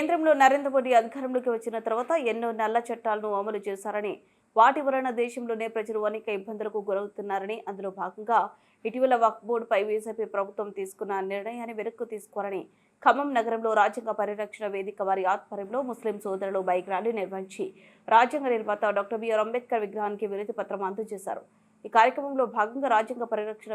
కేంద్రంలో నరేంద్ర మోడీ అధికారంలోకి వచ్చిన తర్వాత ఎన్నో నల్ల చట్టాలను అమలు చేశారని వాటి వలన దేశంలోనే ప్రజలు అనేక ఇబ్బందులకు గురవుతున్నారని అందులో భాగంగా ఇటీవల వక్ఫ్ బోర్డుపై బీజేపీ ప్రభుత్వం తీసుకున్న నిర్ణయాన్ని వెనక్కు తీసుకోవాలని ఖమ్మం నగరంలో రాజ్యాంగ పరిరక్షణ వేదిక వారి ఆధ్వర్యంలో ముస్లిం సోదరులు బైక్ ర్యాలీ నిర్వహించి రాజ్యాంగ నిర్మాత డాక్టర్ బిఆర్ అంబేద్కర్ విగ్రహానికి వినతి పత్రం అందజేశారు. ఈ కార్యక్రమంలో భాగంగా రాజ్యాంగ పరిరక్షణ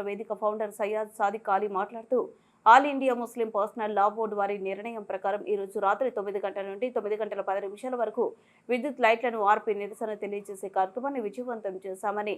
వేదిక ఫౌండర్ సయ్యాద్ సాదిక్ అలీ మాట్లాడుతూ All India Muslim Personal Law Board వారి నిర్ణయం ప్రకారం ఈ రోజు రాత్రి తొమ్మిది గంటల నుండి తొమ్మిది గంటల పది నిమిషాల వరకు విద్యుత్ లైట్లను ఆర్పి నిరసన తెలియజేసే కార్యక్రమాన్ని విజయవంతం చేశామని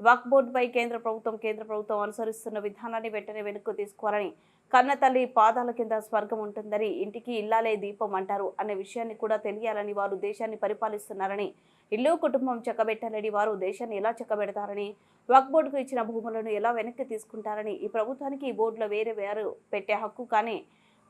వక్ బోర్డుపై కేంద్ర ప్రభుత్వం కేంద్ర ప్రభుత్వం అనుసరిస్తున్న విధానాన్ని వెంటనే వెనుక్కు తీసుకోవాలని కన్న తల్లి పాదాల కింద స్వర్గం ఉంటుందని ఇంటికి ఇల్లాలే దీపం అంటారు అనే విషయాన్ని కూడా తెలియాలని వారు దేశాన్ని పరిపాలిస్తున్నారని ఇల్లు కుటుంబం చక్కబెట్టాలని వారు దేశాన్ని ఎలా చక్కబెడతారని వక్ బోర్డుకు ఇచ్చిన భూములను ఎలా వెనక్కి తీసుకుంటారని ఈ ప్రభుత్వానికి ఈ బోర్డులో వేరే వేరు పెట్టే హక్కు కానీ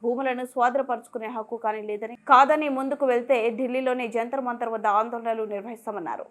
భూములను స్వాధీనపరుచుకునే హక్కు కానీ లేదని కాదని ముందుకు వెళ్తే ఢిల్లీలోని జంతర్ మంతర్ వద్ద ఆందోళనలు నిర్వహిస్తామన్నారు.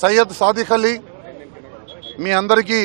సయ్యద్ సాదిక్ అలీ మీ అందరికీ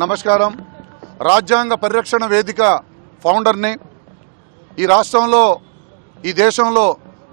నమస్కారం. రాజ్యాంగ పరిరక్షణ వేదిక ఫౌండర్ని ఈ రాష్ట్రంలో ఈ దేశంలో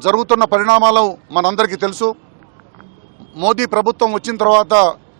జరుగుతున్న పరిణామాలు మనందరికీ తెలుసు. మోదీ ప్రభుత్వం వచ్చిన తర్వాత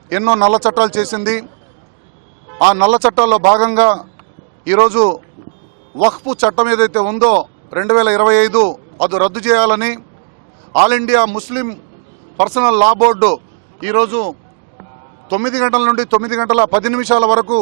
ఎన్నో నల్ల చట్టాలు చేసింది. ఆ నల్ల చట్టాల్లో భాగంగా ఈరోజు వక్ఫ్ చట్టం ఏదైతే ఉందో రెండు వేల ఇరవై ఐదు అది రద్దు చేయాలని All India Muslim Personal Law Board ఈరోజు తొమ్మిది గంటల నుండి తొమ్మిది గంటల పది నిమిషాల వరకు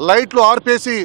లైట్లు ఆర్పేసి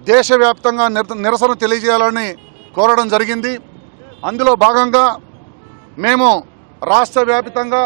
దేశవ్యాప్తంగా నిర- నిరసన తెలియజేయాలని కోరడం జరిగింది. అందులో భాగంగా మేము రాష్ట్ర వ్యాపితంగా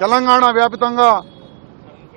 తెలంగాణ వ్యాపితంగా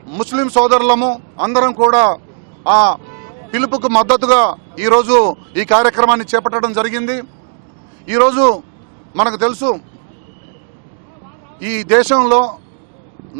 ముస్లిం సోదరులము అందరం కూడా ఆ పిలుపుకు మద్దతుగా ఈరోజు ఈ కార్యక్రమాన్ని చేపట్టడం జరిగింది. ఈరోజు మనకు తెలుసు ఈ దేశంలో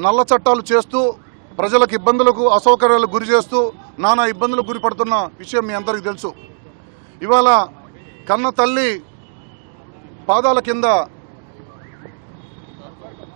నల్ల చట్టాలు చేస్తూ ప్రజలకు ఇబ్బందులకు అసౌకర్యాలకు గురి చేస్తూ నానా ఇబ్బందులకు గురి పడుతున్న విషయం మీ అందరికీ తెలుసు. ఇవాళ కన్న తల్లి పాదాల కింద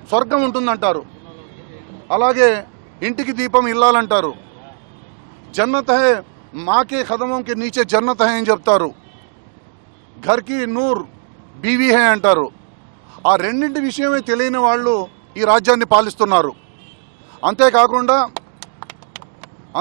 స్వర్గం ఉంటుందంటారు. అలాగే ఇంటికి దీపం ఇల్లాలంటారు. జన్నతహే మాకే కదమంకి నీచే జన్నతహే అని చెప్తారు. ఘర్కి నూర్ బీవీ హే అంటారు. ఆ రెండింటి విషయమే తెలియని వాళ్ళు ఈ రాజ్యాన్ని పాలిస్తున్నారు. అంతేకాకుండా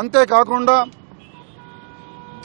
అంతేకాకుండా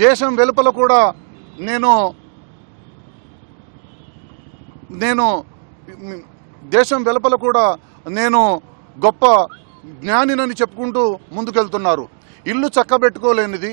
దేశం వెలుపల కూడా నేను నేను దేశం వెలుపల కూడా నేను గొప్ప జ్ఞానినని చెప్పుకుంటూ ముందుకెళ్తున్నారు. ఇల్లు చక్కబెట్టుకోలేనిది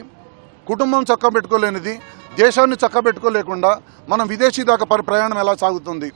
కుటుంబం చక్కబెట్టుకోలేనిది దేశాన్ని చక్కబెట్టుకోలేకుండా మనం విదేశీ దాకా పరి ప్రయాణం ఎలా సాగుతుంది?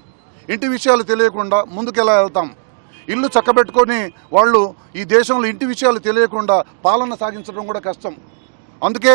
ఇంటి విషయాలు తెలియకుండా ముందుకెలా వెళ్తాం? ఇల్లు చక్కబెట్టుకొని వాళ్ళు ఈ దేశంలో ఇంటి విషయాలు తెలియకుండా పాలన సాగించడం కూడా కష్టం. అందుకే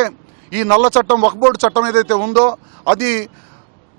ఈ నల్ల చట్టం వక్బోర్డు చట్టం ఏదైతే ఉందో అది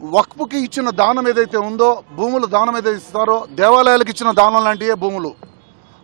వక్ఫ్కి ఇచ్చిన దానం ఏదైతే ఉందో భూములు దానం ఏదైతే ఇస్తారో దేవాలయాలకు ఇచ్చిన దానం లాంటివే భూములు.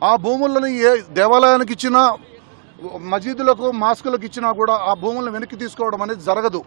ఆ భూములను ఏ దేవాలయానికి ఇచ్చిన మసీదులకు మాస్కులకు ఇచ్చినా కూడా ఆ భూములను వెనక్కి తీసుకోవడం అనేది జరగదు.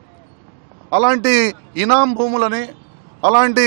అలాంటి ఇనాం భూములని అలాంటి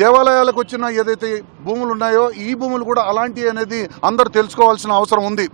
దేవాలయాలకు వచ్చిన ఏదైతే భూములు ఉన్నాయో ఈ భూములు కూడా అలాంటివి అనేది అందరూ తెలుసుకోవాల్సిన అవసరం ఉంది.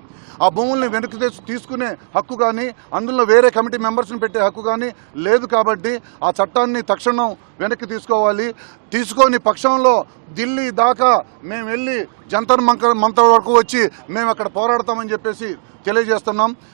ఆ భూముల్ని వెనక్కి తీసుకునే హక్కు కానీ అందులో వేరే కమిటీ మెంబర్స్ని పెట్టే హక్కు కానీ లేదు కాబట్టి ఆ చట్టాన్ని తక్షణం వెనక్కి తీసుకోవాలి. తీసుకొని పక్షంలో ఢిల్లీ దాకా మేము వెళ్ళి జంతర్ మంక మంత వరకు వచ్చి మేము అక్కడ పోరాడతామని చెప్పేసి తెలియజేస్తున్నాం.